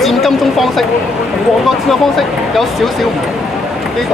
佔金鐘方式同旺角佔嘅方式有少少唔同，呢度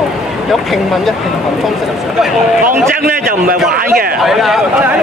有平民嘅平民方式。抗爭咧就唔係玩嘅，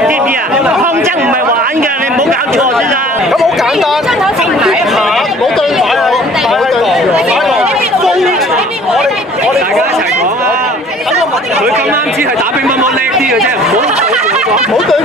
知唔知啊？抗爭唔係玩嘅，你唔好搞錯先啦。咁好簡單，下冇對擺我，冇對我哋大家一齊講啊！佢咁啱只係打乒乓波叻啲嘅啫，唔好冇對大家一齊講。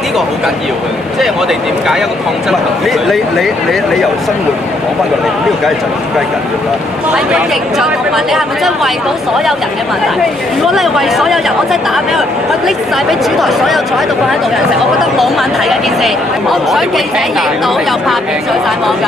個好緊要嘅，即係我哋點解一個抗爭行你你你你你由生活講翻過嚟，呢個梗係就梗係緊要啦。係個形象同埋你係咪真係為到所有人嘅問題？如果你係為所有人，我真係打俾佢，我拎晒俾主台所有坐喺度放喺度嘅人食，我覺得冇問題嘅件事。我唔想記者影到又拍片上晒網咁。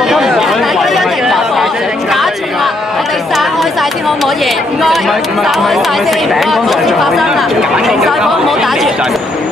大家一定兩個打住啦，我哋散開晒先可唔可以？唔該，散開晒先，唔該，冇事發生啦，停晒火，唔好打住。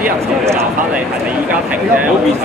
啲人仲會鬧翻嚟，係你依家停啫，好變相。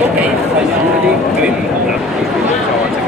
都幾費事啲嗰啲唔同啦。